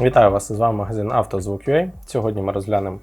Вітаю вас! З вами магазин «Автозвук.UA». Сьогодні ми розглянемо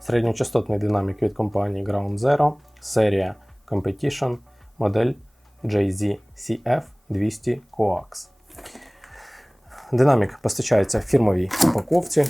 середньочастотний динамік від компанії Ground Zero, серія Competition, модель JZ-CF 200 Coax. Динамік постачається в фірмовій упаковці.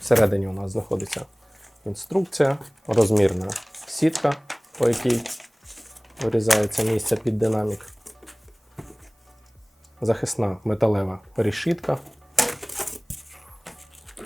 Всередині у нас знаходиться інструкція, розмірна сітка, по якій вирізається місце під динамік захисна металева решітка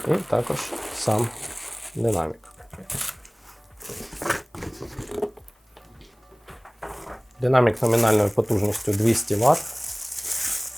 і також сам динамік. Динамік номінальною потужністю 200 Вт,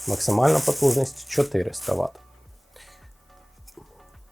максимальна потужність 400 Вт.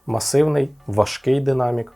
Масивний, важкий динамік.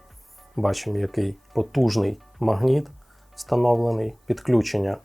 Бачимо, який потужний магніт встановлений. Підключення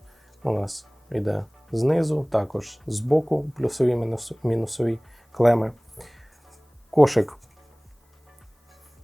у нас йде знизу, також збоку плюсові мінусові клеми. Кошик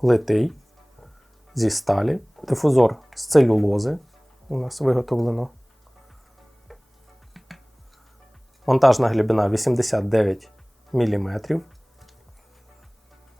литий зі сталі, дифузор з целюлози у нас виготовлено. Монтажна глибина 89 мм.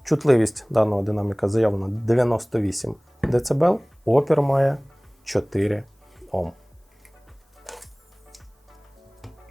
Чутливість даного динаміка заявлена 98 дБ, опір має 4 Ом.